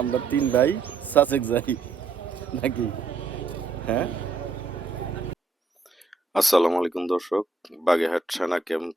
আমরা তিন ভাই, সাসেক যাই। নাকি? হ্যাঁ? আসসালামু আলাইকুম দর্শক, বাগেরহাট সেনা ক্যাম্প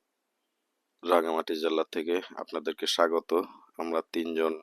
রাঙামাটি জেলা থেকে আপনাদেরকে স্বাগত। আমরা তিনজন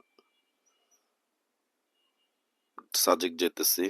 সাজিক যেতেছি।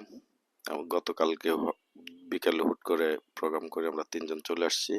গতকালকে বিকালে হুট করে প্রোগ্রাম করে আমরা তিনজন চলে আসছি।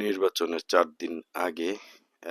নির্বাচনের চার দিন আগে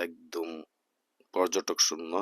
একদম পর্যটক শূন্য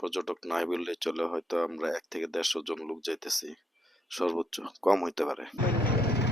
পর্যটক নাই বললে চলে হয়তো আমরা এক থেকে দেড়শো জন লোক যাইতেছি। সর্বোচ্চ কম হইতে পারে।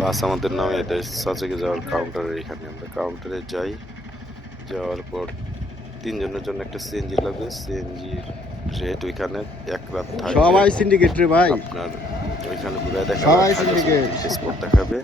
বাস আমাদের নামে এটা সাজেকে যাওয়ার কাউন্টারে এখানে। আমরা কাউন্টারে যাই। যাওয়ার পর তিনজনের জন্য একটা সিএনজি লাগবে। সিএনজি রেট ওইখানে এক রাত থাকবে। সবাই সিন্ডিকেট রে ভাই। আপনার ওইখানে ঘুরে দেখা সবাই syndicate। স্পট দেখাবে।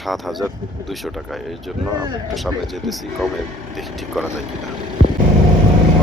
সাত হাজার দুইশো টাকা। এর জন্য আমরা একটু সামনে যেতেছি। কমে দেখি ঠিক করা যায় কিনা।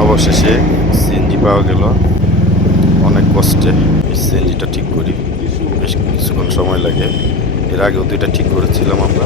অবশেষে সিএনজি পাওয়া গেল। অনেক কষ্টে সিএনজিটা ঠিক করি। বেশ কিছুক্ষণ সময় লাগে। এর আগেও দুইটা ঠিক করেছিলাম আমরা।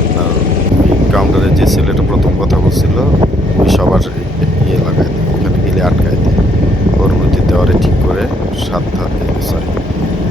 আপনার কাউন্টারে যে ছেলেটা প্রথম কথা বলছিল, ওই সবার ইয়ে লাগাই দেয়, ওখানে গেলে আটকায় দেয়। পরবর্তীতে ওরে ঠিক করে সাত সরি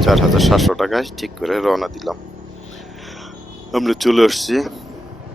চার হাজার সাতশো টাকায় ঠিক করে রওনা দিলাম। আমরা চলে আসছি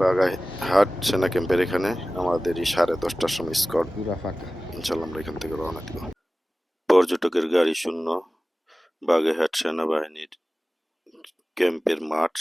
বাগাই হাট সেনা ক্যাম্পের এখানে আমাদের এই সাড়ে দশটার সময় স্কট ইনশাল্লাহ আমরা এখান থেকে রওনা দিব। পর্যটকের গাড়ি শূন্য। বাগেরহাট সেনাবাহিনীর ক্যাম্পের মাঠ।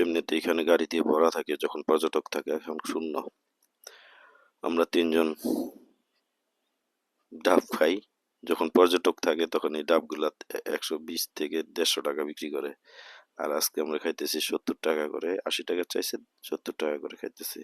এমনিতে এখানে গাড়ি দিয়ে ভরা থাকে যখন পর্যটক থাকে এখন শূন্য। আমরা তিনজন ডাব খাই। যখন পর্যটক থাকে তখন এই ডাবগুলা একশো বিশ থেকে দেড়শো টাকা বিক্রি করে। আর আজকে আমরা খাইতেছি সত্তর টাকা করে, আশি টাকা চাইছে, সত্তর টাকা করে খাইতেছি।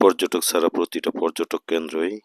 পর্যটক ছাড়া প্রতিটা পর্যটক কেন্দ্রই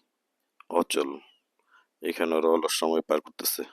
অচল। এখানে ওরা অলস সময় পার করতেছে।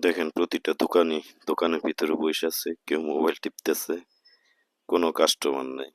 দেখেন প্রতিটা দোকানই, দোকানের ভিতরে বসে আছে, কেউ মোবাইল টিপতেছে, কোনো কাস্টমার নেই।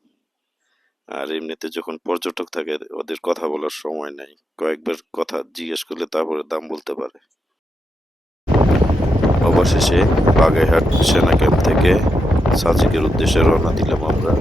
আর এমনিতে যখন পর্যটক থাকে, ওদের কথা বলার সময় নেই। কয়েকবার কথা জিজ্ঞেস করলে তারপরে দাম বলতে পারে। অবশেষে বাগেরহাট সেনা ক্যাম্প থেকে সাজিকের উদ্দেশ্যে রওনা দিলাম আমরা।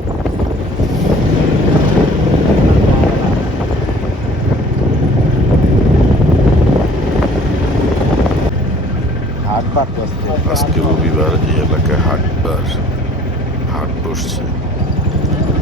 আজকে রবিবার এই এলাকায় হাটবার হাট বসছে।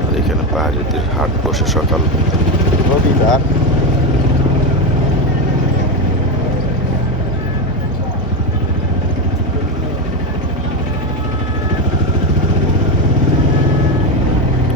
আর এখানে পাহাড়িদের হাট বসে সকাল। রবিবার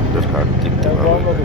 ওদের হাট দেখতে ভালো লাগে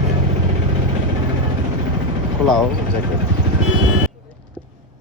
খোলাও জ্যাকেট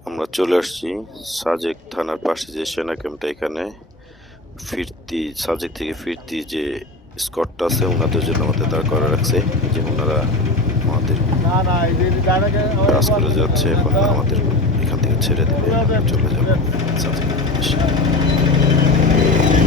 আমরা আসছি। সাজেক থানার পাশে যে সেনা ক্যাম্পটা এখানে। ফিরতি, সাজেক থেকে ফিরতি যে স্কটটা আছে, ওনাদের জন্য আমাদের দাঁড় করা রাখছে যে ওনারা আমাদের কাজ করে যাচ্ছে, এখন আমাদের এখান থেকে ছেড়ে দেবে চলে যাব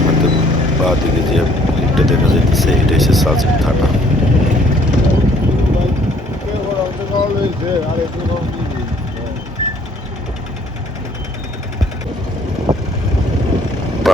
হাতের বা দিকে যে লিফটটা দেখা যাইতেছে, এটা এসে সাজেক থানা।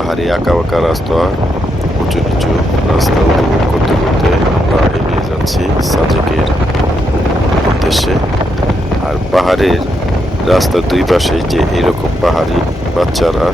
পাহাড়ি আঁকা বাঁকা রাস্তা উঁচু নিচু রাস্তা উপভোগ করতে করতে আমরা এগিয়ে যাচ্ছি সাজেকের উদ্দেশ্যে। আর পাহাড়ের রাস্তার দুই পাশে যে এরকম পাহাড়ি বাচ্চারা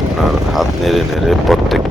আপনার হাত নেড়ে নেড়ে প্রত্যেক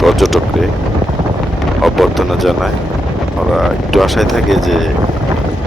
পর্যটককে অভ্যর্থনা জানায়। ওরা একটু আশায় থাকে যে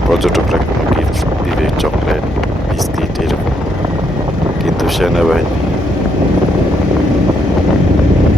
পর্যটকরা কোনো গিফট দিবে, চকলেট, বিস্কিট, এরকম। কিন্তু সেনাবাহিনী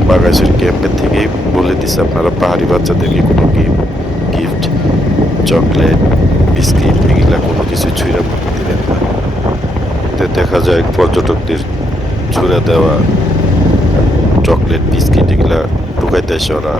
বাগাসের ক্যাম্পের থেকে বলে দিচ্ছে আপনারা পাহাড়ি বাচ্চাদেরকে কোনো গিফট চকলেট বিস্কিট এগুলা কোনো কিছু ছুঁড়ে দিলেন না। তো দেখা যায় পর্যটকদের ছুঁড়ে দেওয়া চকলেট বিস্কিট এগুলা ঢুকাইতে এসে ওরা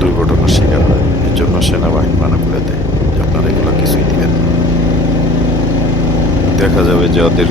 দুর্ঘটনার শিকার হয়। এর জন্য সেনাবাহিনী মানা করে দেয় যে, আপনারা এগুলো কিছুই দিবেন। দেখা যাবে যে, ওদের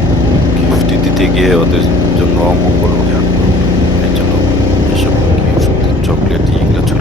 গিফট দিতে গিয়ে ওদের জন্য অমঙ্গল হয়ে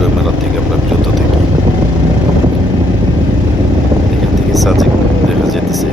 ভিডিও মেলার থেকে আমরা বিরত থাকি। এখান থেকে সাজিক দেখা যেতেছে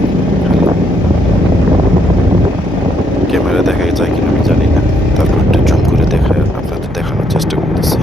ক্যামেরা দেখা যায় কিনা আমি জানি না। তারপর একটু জুম করে দেখা, আপনাদের দেখানোর চেষ্টা করতেছি।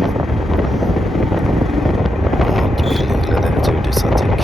দেখা যায় সাজিক।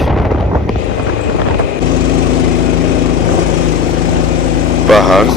পাহাড়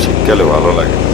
শীতকালে ভালো লাগে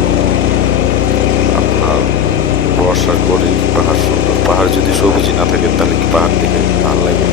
বর্ষার পরে পাহাড় সুন্দর। পাহাড় যদি সবুজই না থাকে, তাহলে কি পাহাড় দেখে ভালো লাগে?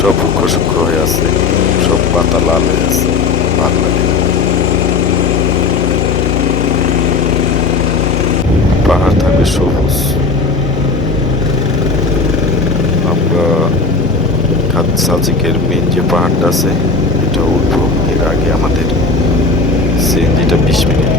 সব রুক্ষ সূক্ষ্ম হয়ে আছে, সব পাতা লাল হয়ে আছে, ভালো লাগে। পাহাড় থাকবে সবুজ। আমরা সাজিকের মেন যে পাহাড়টা আছে, এটা উঠবো এর আগে আমাদের সিএনজিটা বিশ মিনিট।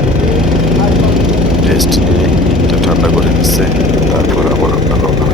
রেস্ট ঠান্ডা তারপর আবার আমরা রওনা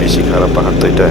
বেশি খারাপ পাহাড় তো এটা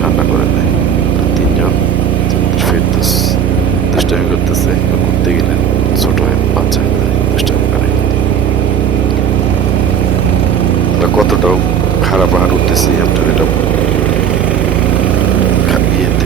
ঠান্ডা করে দেয়। তিনজন করতেছে। ঘুরতে গেলে ছোট হয়ে বাচ্চা হয়ে যায়, দুষ্টামি করে। কতটাও খারাপ পাহাড় উঠতেছি আপনার এটা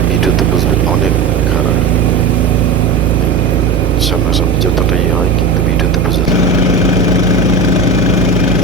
ভিডিওতে বুঝবেন। অনেক সামনাসামনি যতটা ইয়ে হয়, কিন্তু ভিডিওতে বোঝা যায়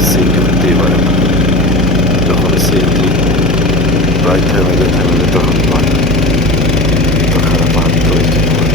সিএনজি উঠতেই পারে না যখন সিএনজি প্রায় থেমে যায় থেমে যায়, তখন হয় না তো খারাপ জন্য হয়।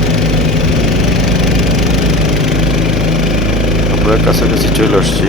আমরা কাছাকাছি চলে আসছি,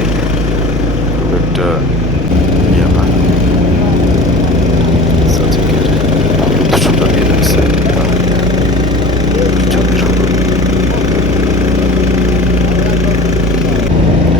খুব একটা ইয়ে না সাজিকের দুশো টাকা রাখছে ছবির উপর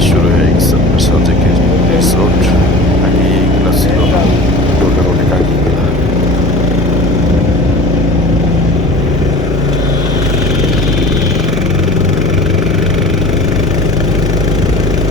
শুরু হয়ে গেছে আপনার সাজেকের রিসোর্ট আগে এইগুলো ছিল না ঢোকার অনেক আগে এগুলা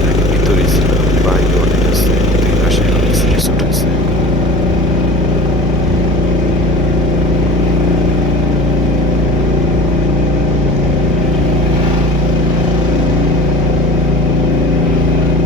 আগে ভিতরেই ছিল বাইরে অনেক আছে দুই পাশে রিসোর্ট আছে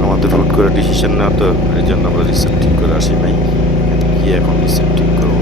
আমাদের হুট করে ডিসিশন না তো এই জন্য আমরা রিসেপ্ট ঠিক করে আসি নাই কি এখন রিসেপ্ট ঠিক করব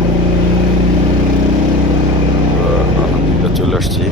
আমরা আনন্দটা চলে আসছি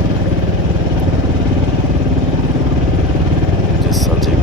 এই যে সাজেক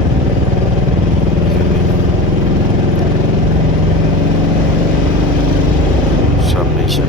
এখানে সামনেই সেনাবাহিনীর এটা ক্লান্ত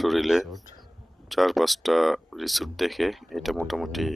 শরীরে চার পাঁচটা রিসোর্ট দেখে এটা মোটামুটি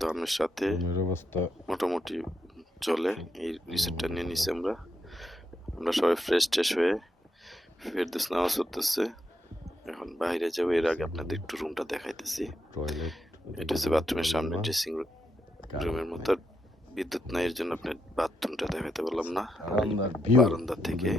দামের সাথে মোটামুটি চলে। এই রিসোর্টটা নিয়ে নিছি আমরা। আমরা সবাই ফ্রেশ ট্রেশ হয়ে ফেরদোস নামাজ পড়তেছে। এখন বাইরে যাব এর আগে আপনাদের একটু রুমটা দেখাইতেছি। এটা হচ্ছে বাথরুমের সামনে ড্রেসিং রুমের মতো। বিদ্যুৎ নাই এর জন্য আপনার বাথরুমটা দেখাতে পারলাম না। বারান্দা থেকে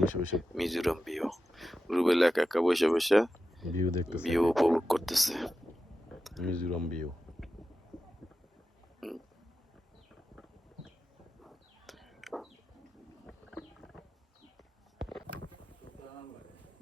মিজোরাম ভিউ রুবেল একা একা বসে বসে ভিউ উপভোগ করতেছে। মিজোরাম ভিউ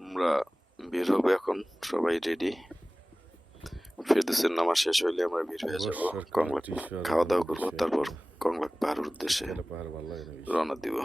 আমরা বের হব এখন সবাই রেডি ফেরদৌসের নামাজ শেষ হইলে আমরা বের হয়ে যাব। কংলাক খাওয়া দাওয়া করব তারপর কংলাক পাহাড়ের উদ্দেশ্যে। রওনা দিব।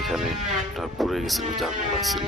এখানে পুড়ে গেছিল জানলা ছিল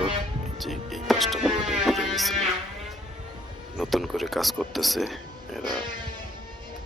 যে এই পাঁচটা পুরোটাই গেছিল। নতুন করে কাজ করতেছে এরা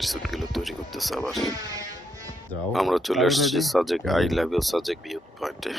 রিসোর্টগুলো তৈরি করতেছে আবার। আমরা চলে আসছি Sajek I love you Sajek view পয়েন্টে।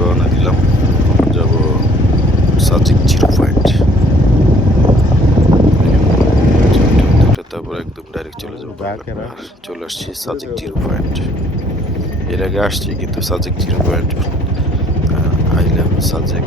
রওনা দিলাম যাব সাজেক জিরো পয়েন্ট। তারপর একদম ডাইরেক্ট চলে যাব চলে আসছি সাজেক জিরো পয়েন্ট। এর আগে আসছি কিন্তু Sajek zero point. I love Sajek.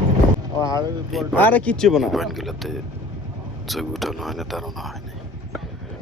আরে কিচ্ছু না। পয়েন্টগুলোতে ছবি উঠানো হয় না দাঁড়ানো হয় না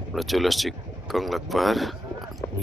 আমরা চলে আসছি কংলাক পাহাড়।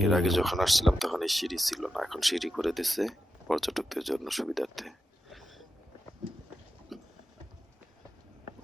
এর আগে যখন আসছিলাম তখন এই সিঁড়ি ছিল না এখন সিঁড়ি করে দিছে পর্যটকদের জন্য সুবিধার্থে।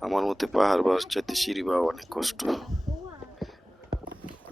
আমার মতে পাহাড় বা চাইতে সিঁড়ি বা অনেক কষ্ট।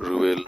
রুবেল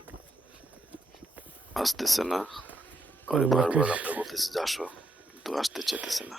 আসতেছে না। করে বারবার আমরা বলতেছি আসো কিন্তু আসতে চাইতেছে না।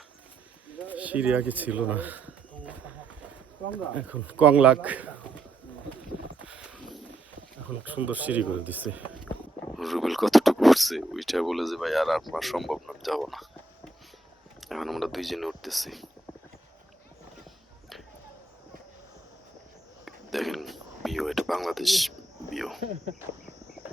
সিঁড়ি আগে ছিল না। এখন কংলাক। এখন সুন্দর সিঁড়ি করে দিচ্ছে রুবেল কতটুকু উঠছে ওইটা বলে যে ভাই আর আপনার সম্ভব না যাব না। এখন আমরা দুইজনে উঠতেছি। দেখেন বিও এটা বাংলাদেশ বিও।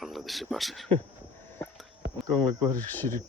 বাংলাদেশের পাশে কমলা পাহাড়ের সিঁড়ি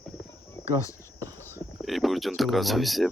গাছ এই পর্যন্ত কাজ হয়েছে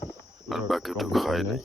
আর বাকিটুকু হয় নাই।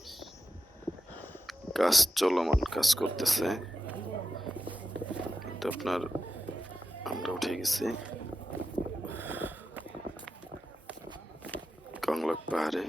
কাজ চলমান কাজ করতেছে। তো আপনার আমরা উঠে গেছি। কংলাক পাহাড়ে।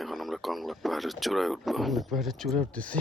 এখন আমরা কংলাক পাহাড়ের চূড়ায় উঠবো। কমলা পাহাড়ের চূড়ায় উঠতেছি।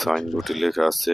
সাইনবোর্ডে লেখা আছে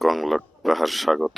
কংলাক পাহাড় স্বাগত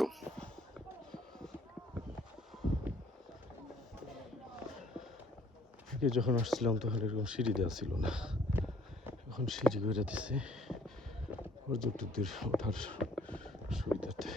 আগে যখন আসছিলাম তখন এরকম সিঁড়ি দেওয়া ছিল না। এখন সিঁড়ি করে দিছে। পর্যটকদের ওঠার সুবিধাতে।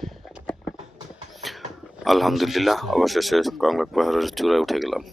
আলহামদুলিল্লাহ অবশেষে কংলাক পাহাড়ের চূড়ায় উঠে গেলাম।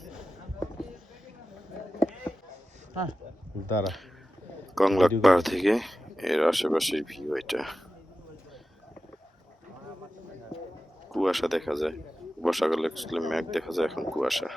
দাঁড়া। কংলাক পাহাড় থেকে এর আশেপাশের ভিউ এটা। কুয়াশা দেখা যায়। বর্ষাকালে মেঘ দেখা যায় এখন কুয়াশা।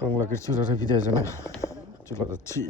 কংলাকের চূড়ারে বিদায় জানা চলে যাচ্ছি।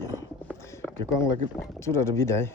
কে কংলাকের চূড়ারে বিদায়?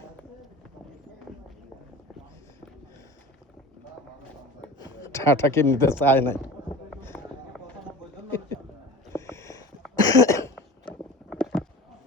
ঠাটা কেমনিতে চায় নাই।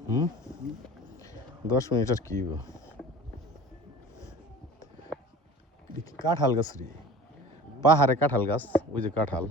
হুম? দশ মিনিট আর কি কাঁঠাল গাছ রে। পাহাড়ে কাঁঠাল গাছ, ওই যে কাঁঠাল।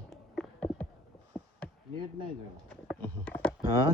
হ্যাঁ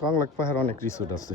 কংলাক পাহাড় অনেক রিসোর্ট আছে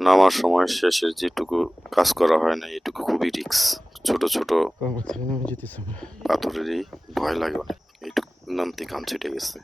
নামার সময় শেষের যেটুকু কাজ করা হয় না, এটুকু খুবই রিক্স ছোট ছোট পাথরেরই ভয় লাগে অনেক। এইটুকু নামতে ঘাম ছিটে গেছে।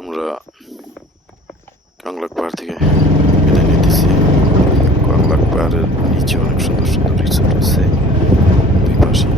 আমরা কাংলাক পাহাড় থেকে বিদায় নিতেছি কাংলাক পাহাড়ের নিচে অনেক সুন্দর সুন্দর রিসোর্ট আছে দুই পাশে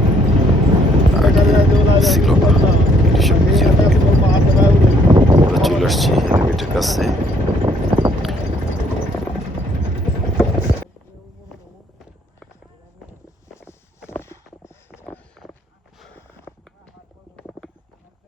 আগে ছিল না এসব নিজের আমরা চলে আসছি হেলিমেটের কাছে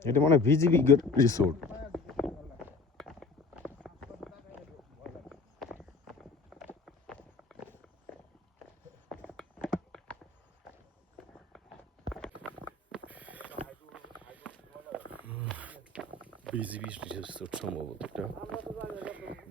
এটা মানে ভিজিবি রিসোর্ট। বিজিবি রিসোর্ট সম্ভবত এটা।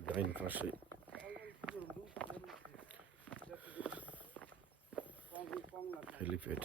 ডাইন পাশে। হেলিপ্যাড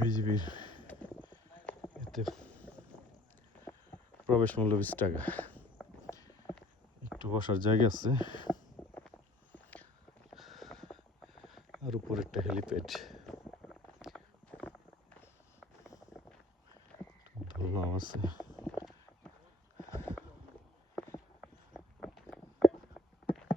বিজিবির এতে প্রবেশ মূল্য বিশ টাকা। একটু বসার জায়গা আছে। আর উপরে একটা হেলিপ্যাড। ধোলাও আছে।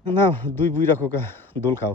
না, দুই বুই রাখো কা, দোল খাও।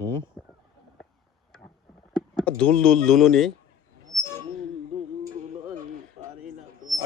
হুম? দোল দোল, দোলনি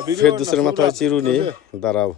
ফেরদুসের মাথায় চিরুনি। দাঁড়াও।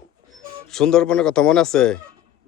সুন্দরবনের কথা মনে আছে?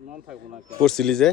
মন থাকব না পড়ছিলি যে?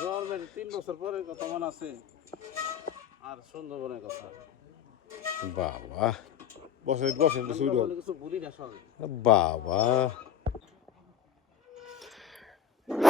জন্মের তিন বছর পরে কথা মনে আছে। আর সুন্দরবনের কথা। বাবা।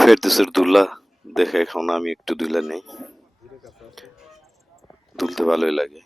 ফেরদুসের দুল্লা দেখে এখন আমি একটু দুলা নেই। তুলতে ভালোই লাগে।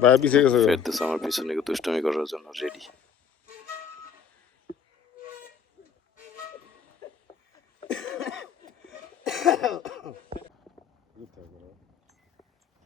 ভাই পিছিয়ে গেছে ফেরদুস আমার পিছনে দুষ্টমি করার জন্য রেডি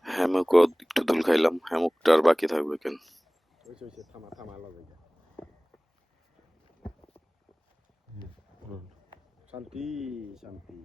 হ্যামক একটু দুল খাইলাম হ্যামকটা আর বাকি থাকবে কেন? থামা থামা শান্তি শান্তি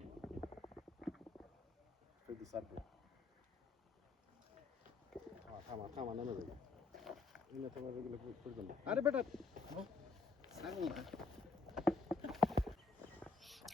থামা থামা নামে যাবে। তোমার এগুলো করবেন আরে বেটা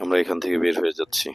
আমরা এখান থেকে বের হয়ে যাচ্ছি।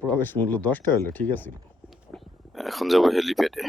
প্রবেশ মূল্য দশটা হলো ঠিক আছে। এখন যাব হেলিপ্যাডে।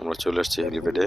আমরা চলে আসছি হেলিপ্যাডে।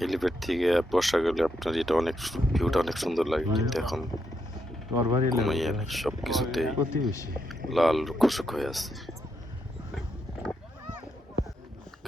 হেলিপ্যাড থেকে বর্ষা গেলে আপনার এটা অনেক ভিউটা অনেক সুন্দর লাগে কিন্তু এখন। নরবারি ঘুমাইয়ে সব কিছুতেই প্রতিবেশী। লাল খুশুক হয়ে আছে।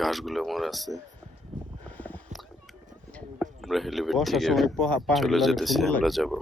ঘাসগুলো মরে আছে। আমরা বর্ষার থেকে চলে যেতেছি আমরা যাব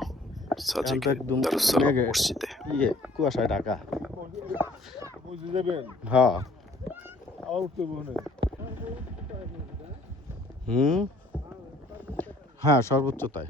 সাজিকে দারুসালাম মসজিদে। ইয়ে কুয়াশায় ঢাকা। হ্যাঁ। হুম? হ্যাঁ সর্বোচ্চ তাই।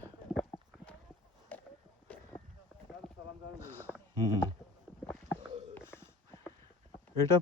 হুম।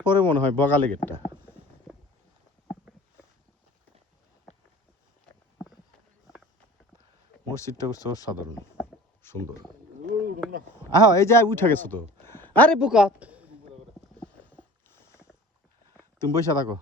পরে মনে হয় বগালে গেটটা মসজিদটা হচ্ছে সাধারণ সুন্দর। আহ, এই যে উঠে গেছো তো? আরে বোকা! তুমি বসে থাকো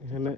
এখানে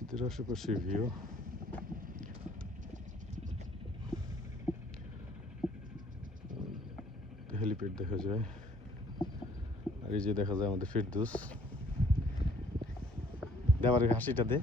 মসজিদের আশেপাশে ভিউ হেলিপ্যাড দেখা যায়। আর এই যে দেখা যায় আমাদের ফিরদুস। দেওয়ার হাসিটা দে।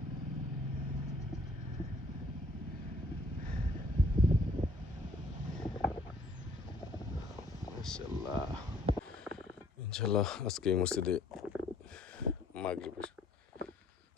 ইনশাল্লাহ আজকে এই মসজিদে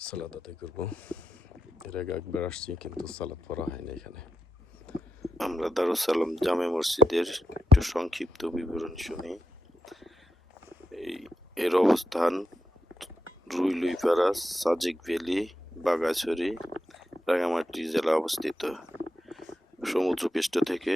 সালাদ আদায় করব। এর আগে একবার আসছি, কিন্তু সালাদ পড়া হয়নি এখানে। আমরা দারুসালাম জামে মসজিদের একটু সংক্ষিপ্ত বিবরণ শুনি। এই, এর অবস্থান রুইলুইপাড়া, সাজিক ভ্যালি, বাগাছড়ি রাঙামাটি জেলা অবস্থিত। সমুদ্রপৃষ্ঠ থেকে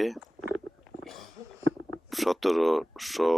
সতেরোশো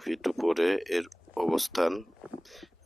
ফিট উপরে এর অবস্থান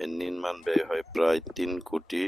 এর নির্মাণ ব্যয় হয় প্রায় তিন কোটি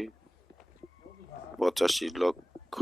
পঁচাশি লক্ষ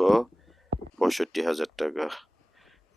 পঁয়ষট্টি হাজার টাকা।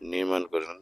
নির্মাণ করেন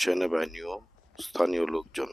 সেনাবাহিনী ও স্থানীয় লোকজন।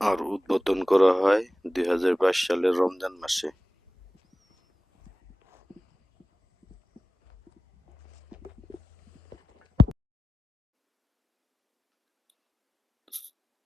আর উদ্বোধন করা হয় দুই হাজার বাইশ সালের রমজান মাসে।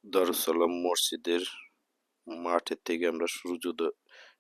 দারুসালাম মসজিদের মাঠের থেকে আমরা সূর্যোদয়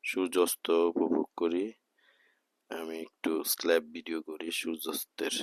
সূর্যাস্ত উপভোগ করি। আমি একটু স্ল্যাব ভিডিও করি সূর্যাস্তের।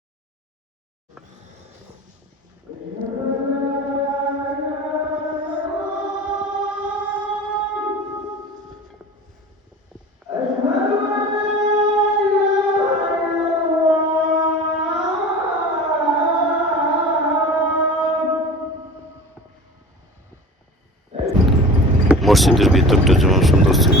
মসজিদের ভিতরটা যেমন সুন্দর ছিল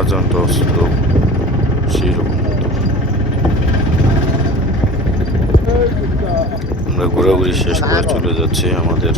আজানটাও ছিল সেই রকম আমরা ঘোরাঘুরি শেষ করে চলে যাচ্ছি আমাদের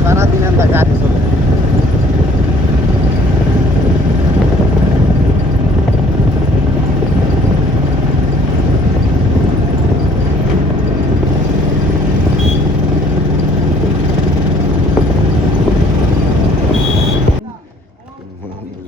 সারাদিন গাড়ি চলে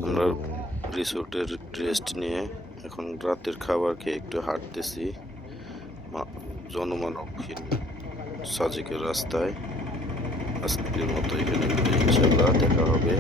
আমরা রিসোর্টের রেস্ট নিয়ে এখন রাতের খাবার খেয়ে একটু হাঁটতেছি। জনমানবহীন সাজিকের রাস্তায়। আজকের মতো এখানে ইনশাল্লাহ দেখা হবে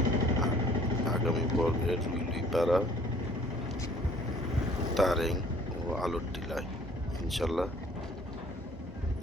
আগামী পর্বে রুইলুইপাড়া, তারেং ও আলোর টিলায় ইনশাল্লাহ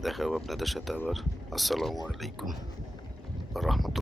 দেখা হবে আপনাদের সাথে আবার। আসসালামু আলাইকুম